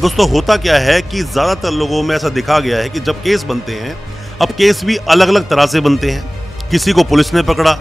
अब दोस्तों, होता क्या है कि ज़्यादातर लोगों में ऐसा दिखा गया है कि जब केस बनते हैं, अब केस भी अलग अलग तरह से बनते हैं। किसी को पुलिस ने पकड़ा,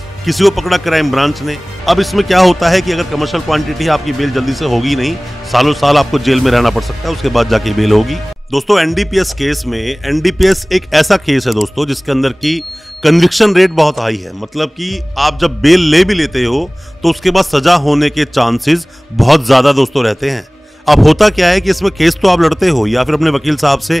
किसी को पकड़ा क्राइम ब्रांच ने। अब इसमें क्या होता है कि अगर कमर्शियल क्वांटिटी आपकी बेल जल्दी से होगी नहीं, सालों साल आपको जेल में रहना पड़ सकता है, उसके बाद जाके बेल होगी। दोस्तों एनडीपीएस केस में एनडीपीएस एक ऐसा केस है दोस्तों, जिसके अंदर की कन्विक्शन रेट बहुत हाई है। मतलब कि आप जब बेल ले भी लेते हो तो उसके बाद सजा होने के चांसेस बहुत ज़्यादा दोस्तों रहते हैं। अब होता क्या है कि इसमें केस तो आप लड़ते हो या फिर अपने वकील साहब से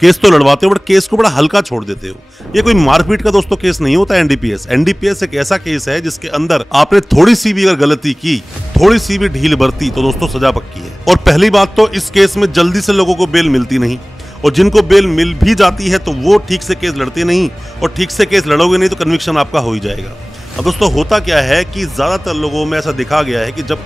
केस तो लड़वाते हो, बट केस को बड़ा हल्का छोड़ देते हो। ये कोई मारपीट का दोस्तों केस नहीं होता एनडीपीएस। एनडीपीएस एक ऐसा केस है जिसके अंदर आपने थोड़ी सी भी अगर गलती की, थोड़ी सी भी ढील बरती तो दोस्तों सजा पक्की है। और पहली बात तो इस केस में जल्दी से लोगों को बेल मिलती नहीं। और जिनको बेल मिल भी जाती है तो वो ठीक से केस लड़ते नहीं, और ठीक से केस लड़ोगे नहीं तो कन्विक्शन आपका हो ही जाएगा। अब दोस्तों होता क्या है कि ज़्यादातर लोगों में ऐसा दिखा गया है कि जब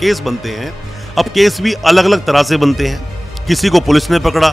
केस बनते हैं अब केस भी अलग अलग तरह से बनते हैं। किसी को पुलिस ने पकड़ा,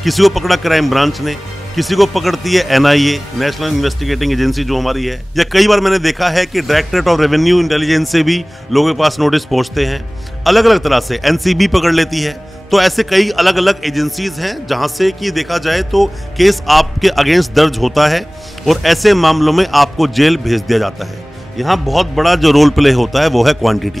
किसी को पकड़ा क्राइम ब्रांच ने, किसी को पकड़ती है एनआईए नेशनल इन्वेस्टिगेटिंग एजेंसी जो हमारी है। या कई बार मैंने देखा है कि डायरेक्टरेट ऑफ़ रेवेन्यू इंटेलिजेंस से भी लोगों के पास नोटिस पहुँचते हैं। अलग अलग तरह से एनसीबी पकड़ लेती है। तो ऐसे कई अलग अलग एजेंसीज हैं जहाँ से कि देखा जाए तो केस आपके अगेंस्ट दर्ज होता है और ऐसे मामलों में आपको जेल भेज दिया जाता है। यहाँ बहुत बड़ा जो रोल प्ले होता है वो है क्वांटिटी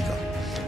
का।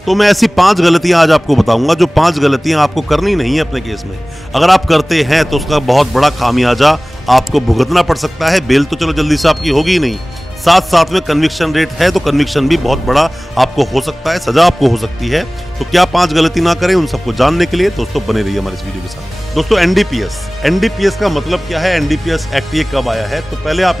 तो मैं ऐसी पाँच गलतियाँ आज आपको बताऊँगा जो पाँच गलतियाँ आपको करनी नहीं है अपने केस में। अगर आप करते हैं तो उसका बहुत बड़ा खामियाजा आपको भुगतना पड़ सकता है। बेल तो चलो जल्दी से आपकी होगी नहीं। साथ साथ में कन्विक्शन रेट है तो कन्विक्शन भी बहुत बड़ा आपको हो सकता है, सजा आपको हो सकती है। तो क्या पाँच गलती ना करें उन सबको जानने के लिए? दोस्तों, बने रहिए हमारे इस वीडियो के साथ। दोस्तों एनडीपीएस एनडीपीएस का मतलब क्या है? एनडीपीएस एक्ट ये कब आया है? तो पहले आप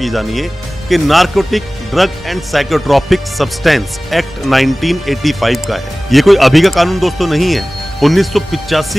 ये जानिए कि narcotic drug and psychotropic substance act 1985 का है। ये कोई अभी का कानून दोस्तों नहीं है। उन्नीस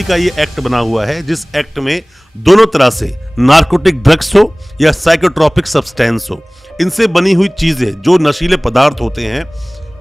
का ये एक्ट बना हुआ है, जिस एक्ट में दोनों तरह से नार्कोटिक ड्रग्स हो या साइकोट्रॉपिक सब्सटेंस हो, इनसे बनी हुई चीज़ें, जो नशीले पदार्थ होते हैं,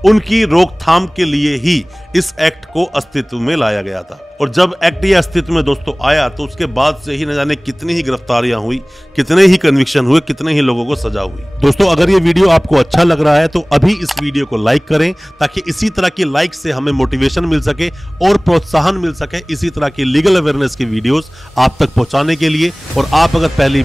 उनकी रोकथाम के लिए ही इस एक्ट को अस्तित्व में लाया गया था। और जब एक्ट ये अस्तित्व में दोस्तों आया तो उसके बाद से ही न जाने कितनी ही गिरफ्तारियाँ हुई, कितने ही कन्विक्शन हुए, कितने ही लोगों को सजा हुई। दोस्तों, अगर ये वीडियो आपको अच्छा लग रहा है तो अभी इस वीडियो को लाइक करें, ताकि इसी तरह की लाइक से हमें मोटिवेशन मिल सके और प्रोत्साहन मिल सके इसी तरह की लीगल अवेयरनेस की वीडियोस आप तक पहुँचाने के लिए। और आप अगर पहली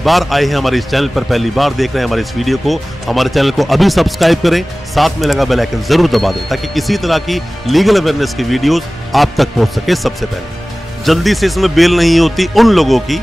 बार आए हैं हमारे इस चैनल पर, पहली बार देख रहे हैं हमारे इस वीडियो को, हमारे चैनल को अभी सब्सक्राइब करें, साथ में लगा बेलाइकन ज़रूर दबा दें, ताकि इसी तरह की लीगल अवेयरनेस की वीडियोस आप तक पहुँच सके सबसे पहले। जल्दी से इसमें बेल नहीं होती उन लोगों की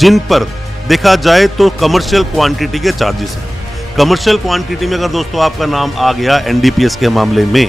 जिन पर देखा जाए तो कमर्शियल क्वांटिटी के चार्जेस हैं। कमर्शियल क्वांटिटी में अगर दोस्तों आपका नाम आ गया एनडीपीएस के मामले में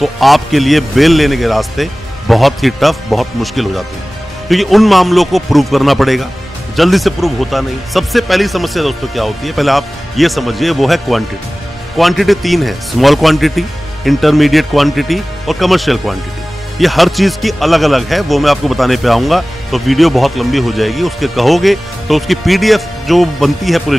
तो आपके लिए बेल लेने के रास्ते बहुत ही टफ बहुत मुश्किल हो जाते हैं। क्योंकि उन मामलों को प्रूव करना पड़ेगा। जल्दी से प्रूव होता नहीं। सबसे पहली समस्या दोस्तों क्या होती है? पहले आप ये समझिए, वो है क्वांटिटी क्वांटिटी तीन है। स्मॉल क्वांटिटी इंटरमीडिएट क्वांटिटी और कमर्शियल क्वांटिटी ये हर चीज़ की अलग अलग है, वो मैं आपको बताने पे आऊँगा। तो वीडियो बहुत लंबी हो जाएगी, उसके कहोगे तो उसकी पीडीएफ जो बनती है पूरी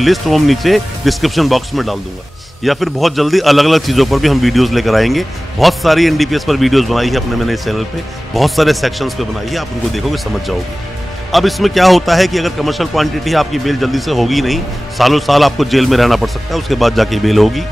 लिस्ट, वो हम नीचे डिस्क्रिप्शन बॉक्स में डाल दूँगा। या फिर बहुत जल्दी अलग अलग चीज़ों पर भी हम वीडियोस लेकर आएँगे। बहुत सारी एनडीपीएस पर वीडियोस बनाई है अपने मैंने इस चैनल पे, बहुत सारे सेक्शंस पे बनाई है, आप उनको देखोगे, समझ जाओगे। अब इसमें क्या होता है कि अगर कमर्शियल क्वांटिटी आपकी बेल जल्दी से होगी नहीं, सालों साल आपको जेल में रहना पड़ सकता है, उसके बाद जाके बेल होगी।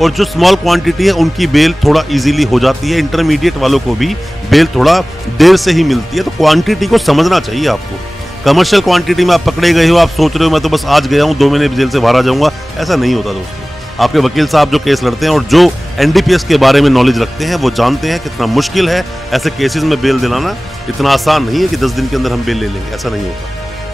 और जो स्मॉल क्वांटिटी है, उनकी बेल थोड़ा इजीली हो जाती है। इंटरमीडिएट वालों को भी बेल थोड़ा देर से ही मिलती है। तो क्वांटिटी को समझना चाहिए आपको। कमर्शियल क्वांटिटी में आप पकड़े गए हो, आप सोच रहे हो, मैं तो बस आज गया हूँ, दो महीने जेल से बाहर आ जाऊँगा। ऐसा नहीं होता दोस्तों। आपके वकील साहब जो केस लड़ते हैं और जो एनडीपीएस के बारे में नॉलेज रखते हैं, वो जानते हैं कितना मुश्किल है ऐसे केसेस में बेल दिलाना। इतना आसान नहीं है कि दस दिन के अंदर हम बेल ले लेंगे। ऐसा नहीं होता।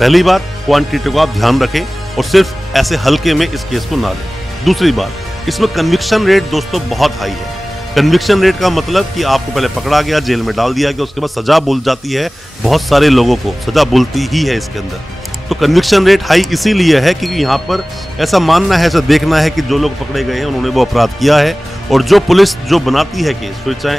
पहली बात क्वांटिटी को आप ध्यान रखें और सिर्फ़ ऐसे हल्के में इस केस को ना लें। दूसरी बात इसमें कन्विक्शन रेट दोस्तों बहुत हाई है। कन्विक्शन रेट का मतलब कि आपको पहले पकड़ा गया, जेल में डाल दिया गया, उसके बाद सजा बोल जाती है बहुत सारे लोगों को। सजा बोलती ही है इसके अंदर। तो कन्विक्शन रेट हाई इसीलिए है क्योंकि यहाँ पर ऐसा मानना है, ऐसा देखना है कि जो लोग पकड़े गए हैं, उन्होंने वो अपराध किया है। और जो पुलिस जो बनाती है केस फिर चाहे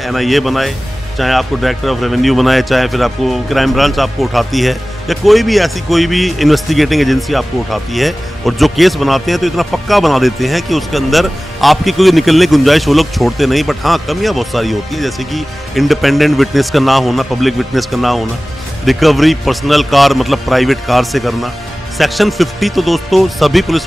एनआईए बनाए चाहे आपको डायरेक्टर ऑफ़ रेवेन्यू बनाए, चाहे फिर आपको क्राइम ब्रांच आपको उठाती है, या कोई भी ऐसी कोई भी इन्वेस्टिगेटिंग एजेंसी आपको उठाती है, और जो केस बनाते हैं तो इतना पक्का बना देते हैं कि उसके अंदर आपकी कोई निकलने गुंजाइश वो लोग छोड़ते नहीं बट हाँ कमियाँ बहुत सारी होती है, जैसे कि इंडिपेंडेंट विटनेस का ना होना पब्लिक विटनेस का ना होना रिकवरी पर्सनल कार मतलब प्राइवेट कार से करना। सेक्शन 50 तो दोस्तों, सभी पुलिस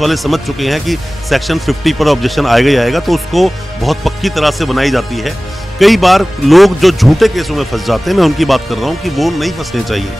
वाले समझ चुके हैं कि सेक्शन 50 पर ऑब्जेक्शन आएगा ही आएगा तो उसको बहुत पक्की तरह से बनाई जाती है। कई बार लोग जो झूठे केसों में फंस जाते हैं, मैं उनकी बात कर रहा हूँ कि वो नहीं फंसने चाहिए।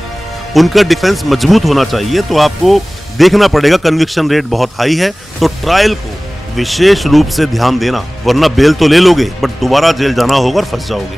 उनका डिफेंस मज़बूत होना चाहिए तो आपको देखना पड़ेगा कन्विक्शन रेट बहुत हाई है तो ट्रायल को विशेष रूप से ध्यान देना, वरना बेल तो ले लोगे बट दोबारा जेल जाना होगा और फंस जाओगे।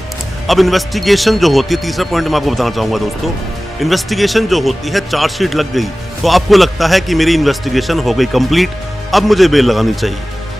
अब इन्वेस्टिगेशन जो होती है, तीसरा पॉइंट मैं आपको बताना चाहूँगा दोस्तों इन्वेस्टिगेशन जो होती है चार्जशीट लग गई तो आपको लगता है कि मेरी इन्वेस्टिगेशन हो गई कंप्लीट अब मुझे बेल लगानी चाहिए।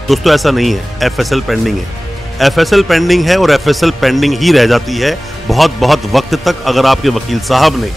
दोस्तों ऐसा नहीं है एफएसएल पेंडिंग है। एफएसएल पेंडिंग है और एफएसएल पेंडिंग ही रह जाती है। बहुत बहुत वक्त तक अगर आपके वकील साहब ने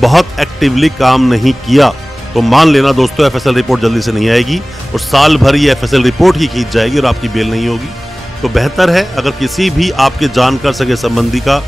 बहुत एक्टिवली काम नहीं किया तो मान लेना दोस्तों एफएसएल रिपोर्ट जल्दी से नहीं आएगी और साल भर ये एफएसएल रिपोर्ट ही खींच जाएगी और आपकी बेल नहीं होगी। तो बेहतर है अगर किसी भी आपके जानकर सगे संबंधी का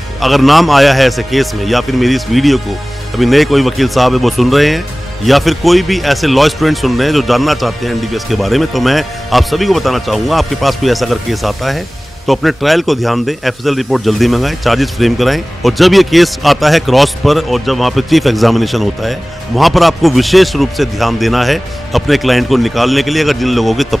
अगर नाम आया है ऐसे केस में या फिर मेरी इस वीडियो को अभी नए कोई वकील साहब है, वो सुन रहे हैं या फिर कोई भी ऐसे लॉ स्टूडेंट सुन रहे हैं जो जानना चाहते हैं एनडीपीएस के बारे में तो मैं आप सभी को बताना चाहूँगा, आपके पास कोई ऐसा अगर केस आता है तो अपने ट्रायल को ध्यान दें एफ़ रिपोर्ट जल्दी मंगाएँ चार्जेस फ्रेम कराएँ, और जब ये केस आता है क्रॉस पर और जब वहाँ पर चीफ एग्जामिनेशन होता है, वहाँ पर आपको विशेष रूप से ध्यान देना है अपने क्लाइंट को निकालने के लिए। अगर जिन लोगों की तब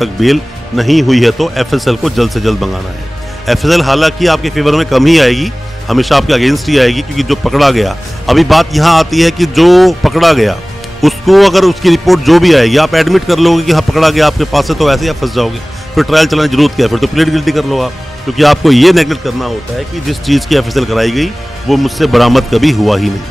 तक बेल नहीं हुई है तो एफ़ को जल्द से जल्द मंगाना है। एफएसएल हालाँकि आपके फेवर में कम ही आएगी, हमेशा आपके अगेंस्ट ही आएगी, क्योंकि जो पकड़ा गया, अभी बात यहाँ आती है कि जो पकड़ा गया, उसको अगर उसकी रिपोर्ट जो भी आएगी, आप एडमिट कर लोगे कि हाँ पकड़ा गया आपके पास है तो ऐसे ही आप फंस जाओगे। फिर ट्रायल चलाने की ज़रूरत क्या फिर तो प्लेट गिल्टी कर लो आप। क्योंकि आपको ये नेगलेक्ट करना होता है कि जिस चीज़ की एफ़ कराई गई, वो मुझसे बरामद कभी हुआ ही नहीं।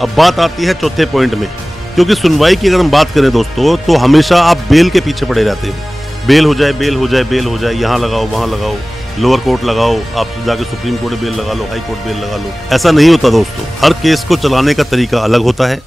अब बात आती है चौथे पॉइंट में। क्योंकि सुनवाई की अगर हम बात करें दोस्तों तो हमेशा आप बेल के पीछे पड़े रहते हो। बेल हो जाए बेल हो जाए बेल हो जाए, यहाँ लगाओ, वहाँ लगाओ। लोअर कोर्ट लगाओ, आप जाके सुप्रीम कोर्ट बेल लगा लो हाई कोर्ट बेल लगा लो। ऐसा नहीं होता दोस्तों। हर केस को चलाने का तरीका अलग होता है।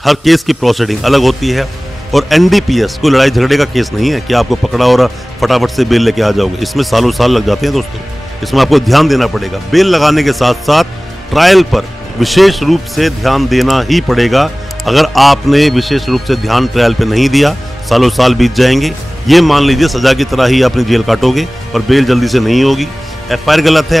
हर केस की प्रोसीडिंग अलग होती है। और एनडीपीएस कोई लड़ाई झगड़े का केस नहीं है कि आपको पकड़ा और फटाफट से बेल लेके आ जाओगे। इसमें सालों साल लग जाते हैं दोस्तों। इसमें आपको ध्यान देना पड़ेगा। बेल लगाने के साथ साथ ट्रायल पर विशेष रूप से ध्यान देना ही पड़ेगा। अगर आपने विशेष रूप से ध्यान ट्रायल पे नहीं दिया, सालों साल बीत जाएँगे। ये मान लीजिए सजा की तरह ही अपनी जेल काटोगे और बेल जल्दी से नहीं होगी। एफआईआर गलत है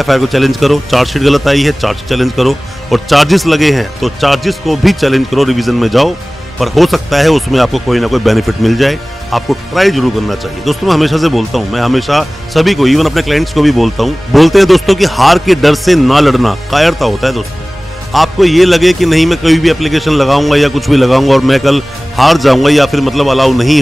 एफआईआर को चैलेंज करो। चार्जशीट गलत आई है चार्ज चैलेंज करो। और चार्जेस लगे हैं तो चार्जेस को भी चैलेंज करो रिवीजन में जाओ। पर हो सकता है उसमें आपको कोई ना कोई बेनिफिट मिल जाए। आपको ट्राई ज़रूर करना चाहिए। दोस्तों, मैं हमेशा से बोलता हूँ, मैं हमेशा सभी को इवन अपने क्लाइंट्स को भी बोलता हूँ। बोलते हैं दोस्तों कि हार के डर से ना लड़ना, कायरता होता है दोस्तों। आपको ये लगे कि नहीं, मैं कोई भी एप्लीकेशन लगाऊँगा या कुछ भी लगाऊँगा और मैं कल हार जाऊँगा या फिर मतलब अलाउ नहीं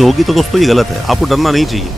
होगी तो दोस्तों ये गलत है। आपको डरना नहीं चाहिए।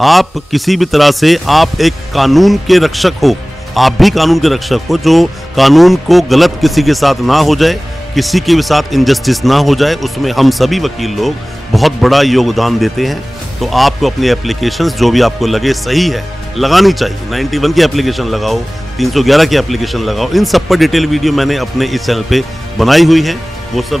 आप किसी भी तरह से, आप एक कानून के रक्षक हो। आप भी कानून के रक्षक हो, जो कानून को गलत किसी के साथ ना हो जाए। किसी के भी साथ इनजस्टिस ना हो जाए, उसमें हम सभी वकील लोग बहुत बड़ा योगदान देते हैं। तो आपको अपनी एप्लीकेशंस जो भी आपको लगे सही है, लगानी चाहिए। 91 की एप्लीकेशन लगाओ 311 की एप्लीकेशन लगाओ। इन सब पर डिटेल वीडियो मैंने अपने इस चैनल पे बनाई हुई है। वो सब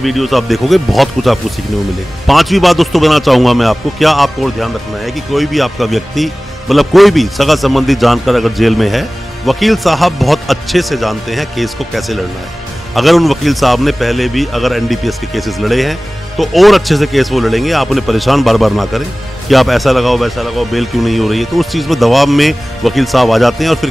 वीडियोस आप देखोगे, बहुत कुछ आपको सीखने को मिलेगा। पांचवी बात दोस्तों बनाना चाहूँगा मैं आपको, क्या आपको और ध्यान रखना है कि कोई भी आपका व्यक्ति मतलब कोई भी सगा संबंधी जानकर अगर जेल में है, वकील साहब बहुत अच्छे से जानते हैं केस को कैसे लड़ना है। अगर उन वकील साहब ने पहले भी अगर एनडीपीएस के केसेस लड़े हैं तो और अच्छे से केस वो लड़ेंगे। आप उन्हें परेशान बार बार ना करें कि आप ऐसा लगाओ, वैसा लगाओ बेल क्यों नहीं हो रही है? तो उस चीज़ में दबाव में वकील साहब आ जाते हैं और फिर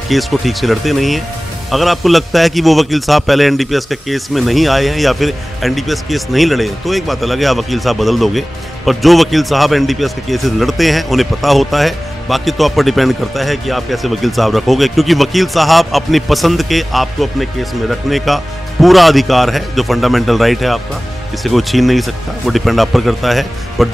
केस को ठीक से लड़ते नहीं हैं। अगर आपको लगता है कि वो वकील साहब पहले एन एनडीपीएस के केस में नहीं आए हैं या फिर एनडीपीएस केस नहीं लड़े हैं तो एक बात अलग है, आप वकील साहब बदल दोगे। पर जो वकील साहब एनडीपीएस के केसेस लड़ते हैं, उन्हें पता होता है बाकी तो आप पर डिपेंड करता है कि आप कैसे वकील साहब रखोगे, क्योंकि वकील साहब अपनी पसंद के आपको अपने केस में रखने का पूरा अधिकार है, जो फंडामेंटल राइट है आपका, किसी को छीन नहीं सकता, वो डिपेंड आप पर करता है। बट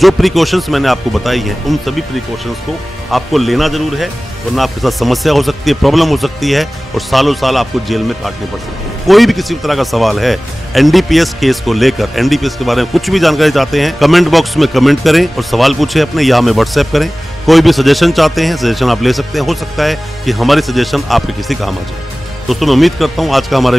जो प्रिकॉशंस मैंने आपको बताई हैं, उन सभी प्रिकॉशंस को आपको लेना ज़रूर है, वरना आपके साथ समस्या हो सकती है प्रॉब्लम हो सकती है, और सालों साल आपको जेल में काटनी पड़ सकती है। कोई भी किसी तरह का सवाल है एनडीपीएस केस को लेकर एनडीपीएस के बारे में कुछ भी जानकारी चाहते हैं कमेंट बॉक्स में कमेंट करें और सवाल पूछे अपने, या हमें व्हाट्सएप करें। कोई भी सजेशन चाहते हैं सजेशन आप ले सकते हैं। हो सकता है कि हमारी सजेशन आपके किसी काम आ जाए। दोस्तों, मैं उम्मीद करता हूँ आज का हमारा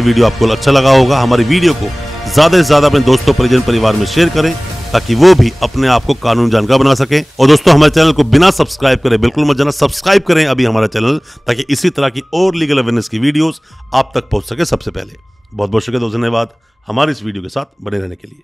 वीडियो आपको अच्छा लगा होगा। हमारी वीडियो को ज़्यादा से ज़्यादा अपने दोस्तों, परिजन परिवार में शेयर करें, ताकि वो भी अपने आप को कानून जानकार बना सके। और दोस्तों, हमारे चैनल को बिना सब्सक्राइब करें, बिल्कुल मत जाना सब्सक्राइब करें अभी हमारा चैनल, ताकि इसी तरह की और लीगल अवेयरनेस की वीडियोस आप तक पहुँच सके सबसे पहले। बहुत बहुत शुक्रिया, दोस्तों, धन्यवाद हमारे इस वीडियो के साथ बने रहने के लिए।